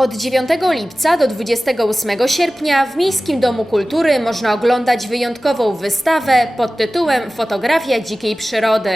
Od 9 lipca do 28 sierpnia w Miejskim Domu Kultury można oglądać wyjątkową wystawę pod tytułem Fotografia dzikiej przyrody.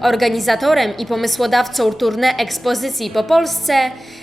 Organizatorem i pomysłodawcą tournée ekspozycji po Polsce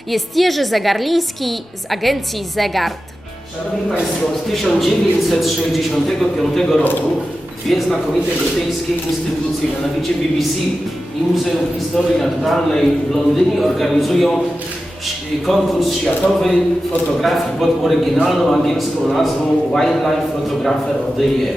jest Jerzy Zegarliński z agencji Zegard. Szanowni Państwo, od 1965 roku dwie znakomite brytyjskie instytucje, mianowicie BBC i Muzeum Historii Naturalnej w Londynie organizują konkurs światowy fotografii pod oryginalną angielską nazwą Wildlife Photographer of the Year.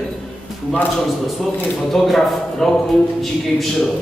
Tłumacząc dosłownie fotograf roku dzikiej przyrody.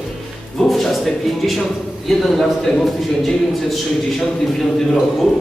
Wówczas te 51 lat temu, w 1965 roku,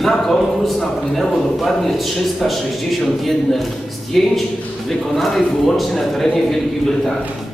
na konkurs napłynęło dokładnie 361 zdjęć wykonanych wyłącznie na terenie Wielkiej Brytanii.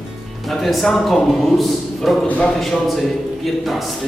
Na ten sam konkurs w roku 2015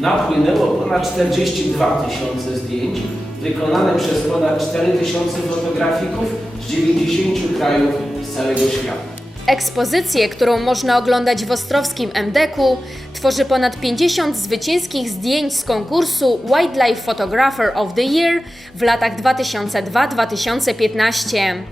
napłynęło ponad 42 tysiące zdjęć wykonane przez ponad 4 tysiące fotografików z 90 krajów z całego świata. Ekspozycję, którą można oglądać w ostrowskim MDK-u, tworzy ponad 50 zwycięskich zdjęć z konkursu Wildlife Photographer of the Year w latach 2002-2015.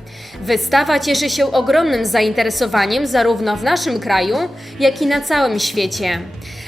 Wystawa cieszy się ogromnym zainteresowaniem zarówno w naszym kraju, jak i na całym świecie.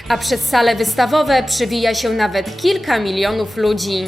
A przez sale wystawowe przywija się nawet kilka milionów ludzi.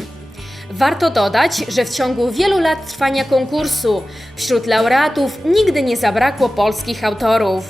Warto dodać, że w ciągu wielu lat trwania konkursu wśród laureatów nigdy nie zabrakło polskich autorów.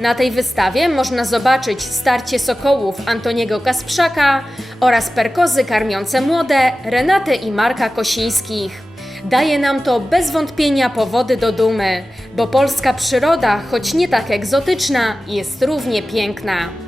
Na tej wystawie można zobaczyć starcie sokołów Antoniego Kasprzaka oraz perkozy karmiące młode Renatę i Marka Kosińskich. Daje nam to bez wątpienia powody do dumy, bo polska przyroda, choć nie tak egzotyczna, jest równie piękna.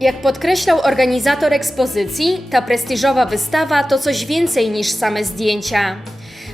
Jak podkreślał organizator ekspozycji, ta prestiżowa wystawa to coś więcej niż same zdjęcia.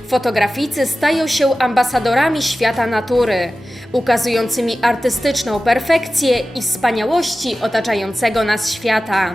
Fotograficy stają się ambasadorami świata natury, ukazującymi artystyczną perfekcję i wspaniałości otaczającego nas świata.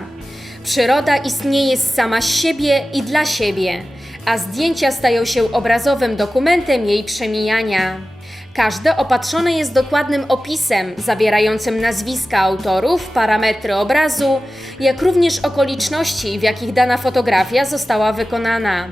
Przyroda istnieje sama z siebie i dla siebie, a zdjęcia stają się obrazowym dokumentem jej przemijania. Każde opatrzone jest dokładnym opisem zawierającym nazwiska autorów, parametry obrazu, jak również okoliczności, w jakich dana fotografia została wykonana.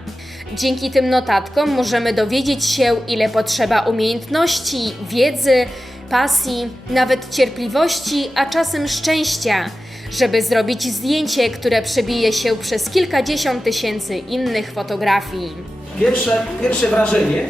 Dzięki tym notatkom możemy dowiedzieć się, ile potrzeba umiejętności, wiedzy, pasji, nawet cierpliwości, a czasem szczęścia, żeby zrobić zdjęcie, które przebije się przez kilkadziesiąt tysięcy innych fotografii. Pierwsze, pierwsze wrażenie,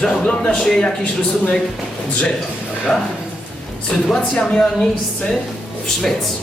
że ogląda się jakiś rysunek drzewa, prawda? Sytuacja miała miejsce w Szwecji.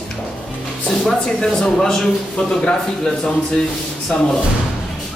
Sytuację tę zauważył fotografik lecący samolotem.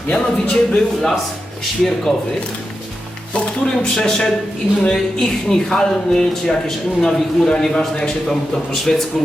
Mianowicie był las świerkowy, po którym przeszedł inny, ichnichalny, czy jakaś inna wichura, nieważne jak się to, to po szwedzku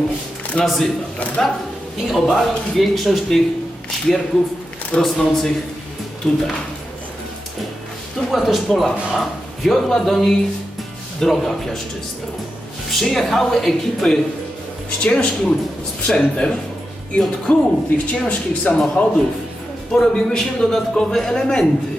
nazywa, prawda? I obalił większość tych świerków rosnących tutaj. Była też polana, wiodła do niej droga piaszczysta. Przyjechały ekipy z ciężkim sprzętem i od kół tych ciężkich samochodów porobiły się dodatkowe elementy.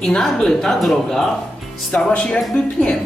I nagle ta droga stała się jakby pniem.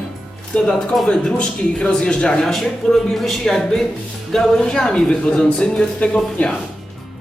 Dodatkowe dróżki ich rozjeżdżania się porobiły się jakby gałęziami wychodzącymi od tego pnia.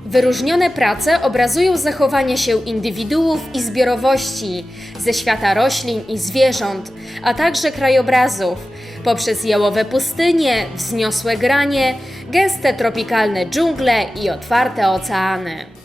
Wyróżnione prace obrazują zachowanie się indywiduów i zbiorowości ze świata roślin i zwierząt, a także krajobrazów, poprzez jałowe pustynie, wzniosłe granie, gęste tropikalne dżungle i otwarte oceany.